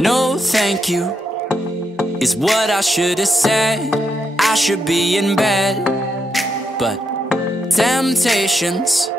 No, thank you is what I should have said. I should be in bed, but temptations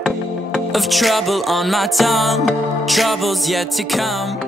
of trouble on my tongue, troubles yet to come.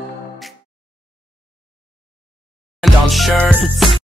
And on shirts.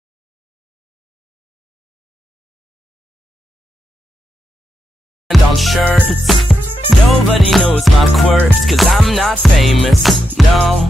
And on shirts. Nobody knows my quirks, cause I'm not famous, no.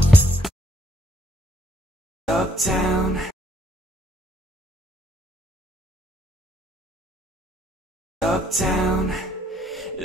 Uptown. Uptown.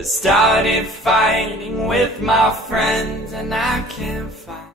Started fighting with my friends, and I can't find.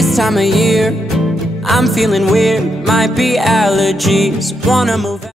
This time of year, I'm feeling weird. Might be allergies. Wanna move.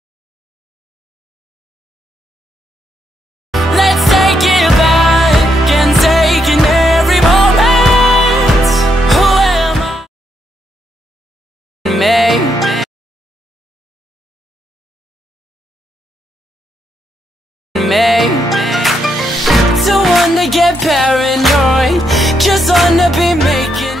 Paranoid Just wanna be making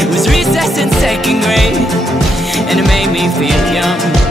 It was recess in second grade And it made me feel young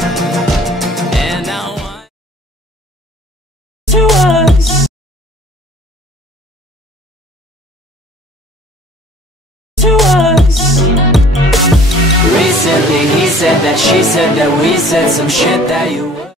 said that she said that we said some shit that you would.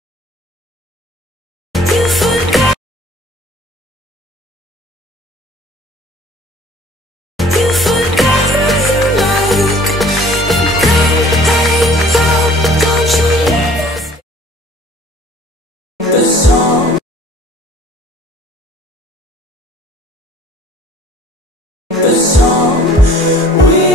You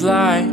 Fly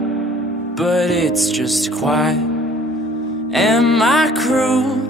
But it's just quiet And my crew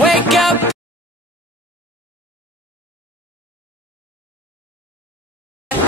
Wake up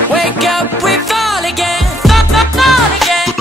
Wake up, we fall again. Fall, fall, fall again.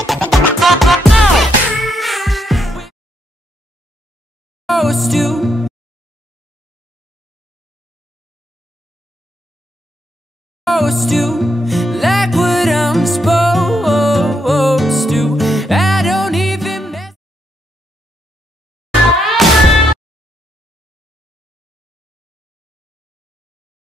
Supposed to. Supposed to.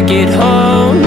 Back at home.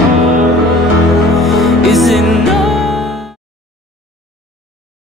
Is it no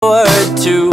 word to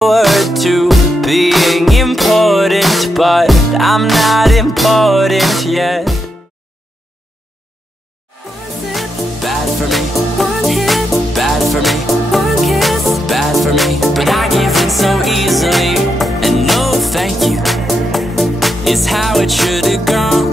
word to being important But I'm not important yet? Bad for me, is how it should have gone.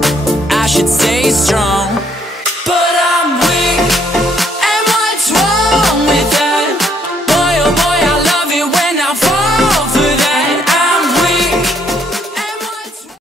I should stay strong.